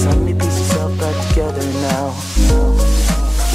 Yourself back together now.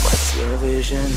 What's your vision?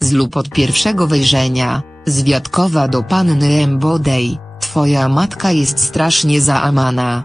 Zlub od pierwszego wejrzenia, zwiadkowa do panny Embodej, twoja matka jest strasznie zaamana.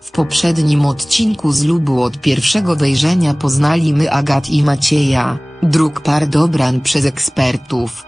W poprzednim odcinku z lubu od pierwszego wejrzenia poznaliśmy Agat i Macieja, dróg par dobran przez ekspertów.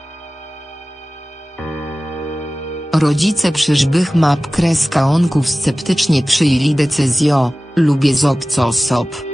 Rodzice przyszłych map kreska onków sceptycznie przyjęli decyzję, lubię z obcosób.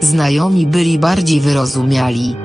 Znajomi byli bardziej wyrozumiali.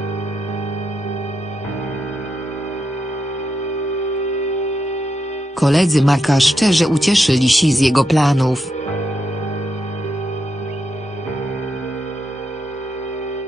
Koledzy Maka szczerze ucieszyli się z jego planów.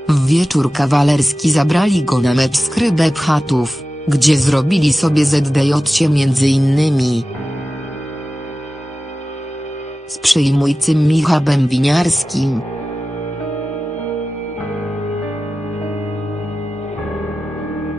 W wieczór kawalerski zabrali go na mecz pchatów, gdzie zrobili sobie ZDJ między innymi z przyjmującym Michałem Winiarskim.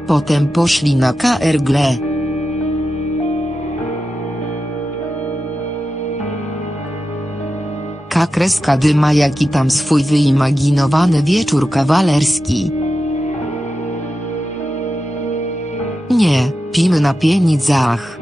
Potem poszli na KR Gle. K kreska dyma jaki tam swój wyimaginowany wieczór kawalerski. Nie, pimy na pieniądzach.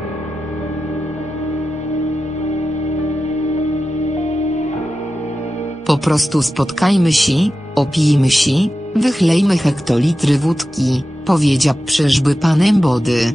Po prostu spotkajmy się, opijmy się, wychlejmy hektolitry wódki, powiedział przyszły pan Embody.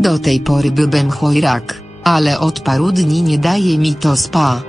Do tej pory byłem chojrak, ale od paru dni nie daje mi to spa.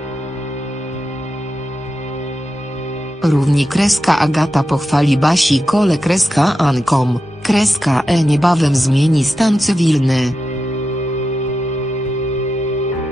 Równie kreska Agata pochwali Basi kole kreska Ankom, kreska E niebawem zmieni stan cywilny.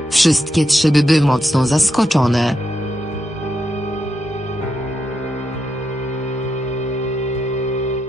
Wszystkie trzy były mocno zaskoczone.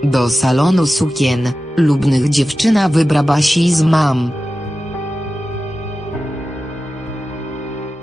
Do salonu sukien, lubnych dziewczyna wybra Basi z mam.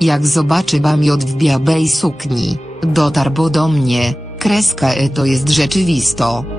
Jak zobaczy Bamiot w białej sukni, dotarł do mnie, kreska E to jest rzeczywisto.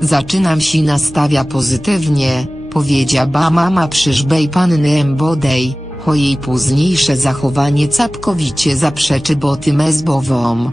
Zaczynam się nastawia pozytywnie, powiedziała mama przyszłej panny Embodej, cho jej późniejsze zachowanie całkowicie zaprzeczy boty mezbowom.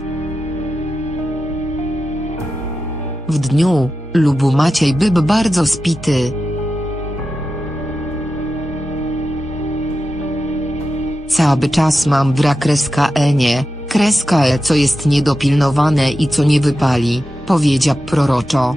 W dniu, lubu Maciej był bardzo spity. Cały czas mam wra kreska E nie, kreska E co jest niedopilnowane i co nie wypali, powiedział proroczo.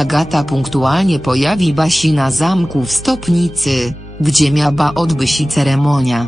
Agata punktualnie pojawi Basi na zamku w Stopnicy, gdzie miała odbyć się ceremonia.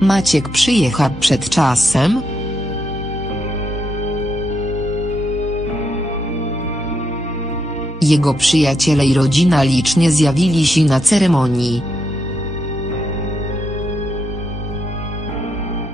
Maciek przyjechał przed czasem, Jego przyjaciele i rodzina licznie zjawili się na ceremonii.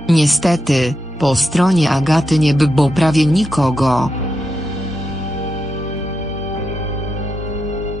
Niestety, po stronie Agaty nie było prawie nikogo.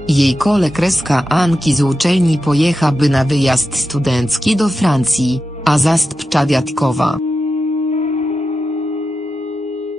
Jej kole kreska Anki z uczelni pojechałaby na wyjazd studencki do Francji, a zastępcza Wiatkowa.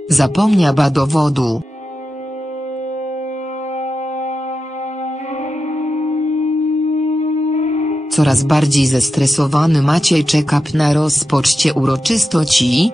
Zapomniała dowodu. Coraz bardziej zestresowany Maciej czeka na rozpoczcie uroczystości.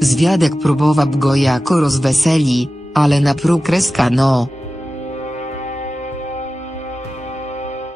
Zwiadek próbował go jako rozweseli, ale na próg kreska no.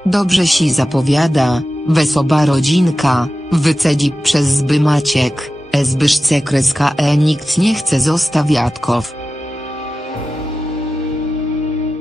Dobrze się zapowiada, wesoła rodzinka, wycedzi przez zby Maciek, Zbyszce kreska e nikt nie chce zostawiatków.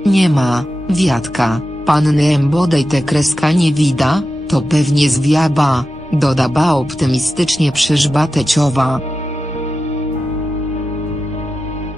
Nie ma, wiatka, panny Embodej te kreska nie wida, to pewnie zwiaba, dodaba optymistycznie przyżba teciowa.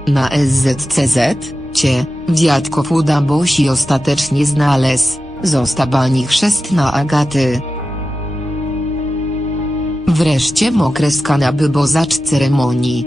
Na SZCZ, cie, wiatków uda Bosi ostatecznie znalazł, zostabani chrzestna Agaty. Wreszcie mokreska na bybozacz ceremonii.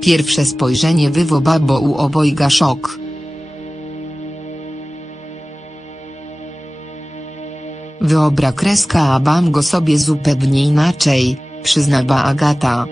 Pierwsze spojrzenie wywoła bo u obojga szok. Wyobra kreska a bam go sobie zupełnie inaczej, przyznała Agata.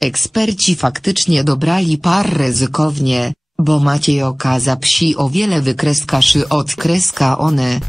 Eksperci faktycznie dobrali par ryzykownie, bo Maciej okaza psi o wiele wykreskaszy od kreska one.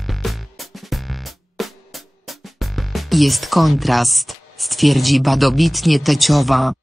Jest kontrast, stwierdzi badobitnie Teciowa.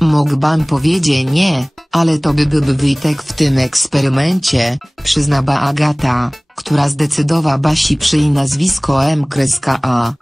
Mógłbym powiedzieć nie, ale to by był wyjtek w tym eksperymencie, przyznała Agata, która zdecydowała Basi przy nazwisko M.A.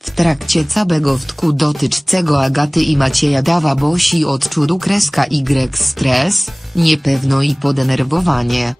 W trakcie całego wtku dotyczącego Agaty i Macieja dawa Bosi odczuł kreska Y stres, niepewno i podenerwowanie.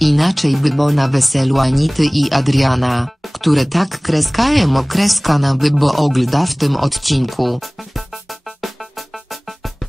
Inaczej by było na weselu Anity i Adriana, które tak kreska emo kreska na by bo ogląda w tym odcinku.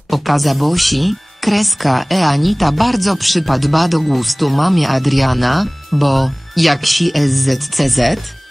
Okaza Bosi, kreska e Anita bardzo przypadła do gustu mamie Adriana, bo, jak si SZCZ,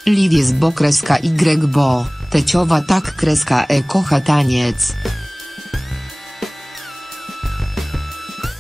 Liv jest bo kreska Y bo, teciowa tak kreska e kocha taniec.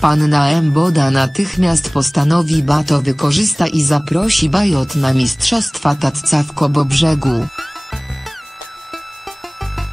Panna Emboda natychmiast postanowi Bato wykorzysta i zaprosi Bajot na mistrzostwa tatca w Kobobrzegu.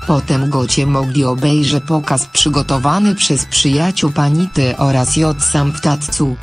Potem gocie mogli obejrzeć pokaz przygotowany przez przyjaciół Panity oraz J sam w Tatcu.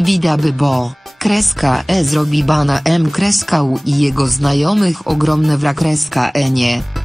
Widaby bo, kreska E zrobi bana M kreska U i jego znajomych ogromne wra kreska E nie.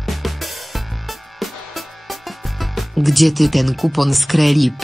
Gdzie ty ten kupon z Krelip?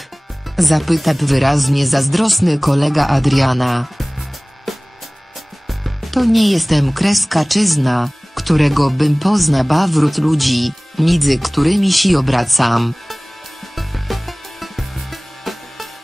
Zapytał wyraźnie zazdrosny kolega Adriana. To nie jestem kreska czyzna, którego bym poznała wrót ludzi, między którymi się obracam.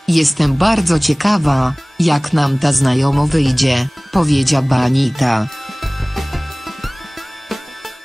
Jestem bardzo ciekawa, jak nam ta znajomo wyjdzie, powiedziała Anita.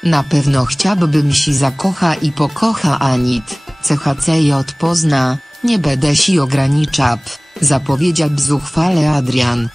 Na pewno chciałbym się zakocha i pokocha Anit, CHCJ pozna, nie będę się ograniczał, zapowiedział zuchwale Adrian.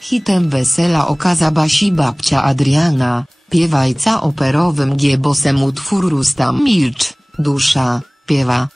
Hitem wesela okaza Basi babcia Adriana, piewajca operowym giebosem utwór Rustam Milcz, dusza, piewa.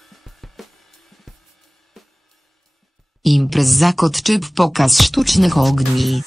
Imprez zakotczyp pokaz sztucznych ogni.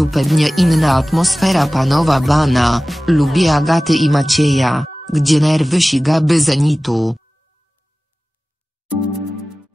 Zupełnie inna atmosfera panowa bana, lubię Agaty i Macieja, gdzie nerwy sigaby zenitu.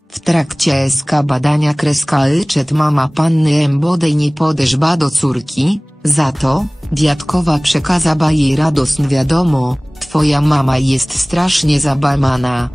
W trakcie SK badania kreska Yczet mama panny Embodej nie podeszła do córki, za to, dziadkowa przekazała jej radosną wiadomo, twoja mama jest strasznie zabamana.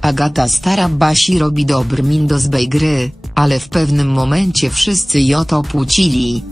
Agata stara Basi robi dobry min do zbej gry, ale w pewnym momencie wszyscy ją opłucili.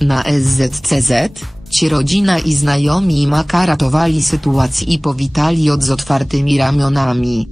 Na SZCZ, ci rodzina i znajomi Maka ratowali sytuację i powitali od z otwartymi ramionami.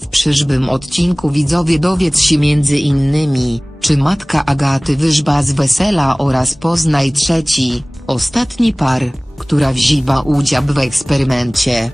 W przyszłym odcinku widzowie dowiedz się między innymi, czy matka Agaty wyżba z wesela oraz poznaj trzeci, ostatni par, która wzięła udział w eksperymencie.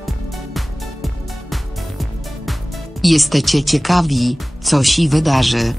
Jesteście ciekawi, co się wydarzy.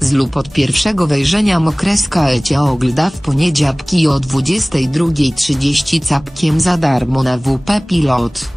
Z lub od pierwszego wejrzenia Mokreska Ecia ogląda w poniedziałki o 22.30 capkiem za darmo na WP Pilot.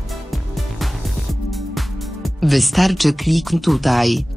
Wystarczy kliknąć tutaj.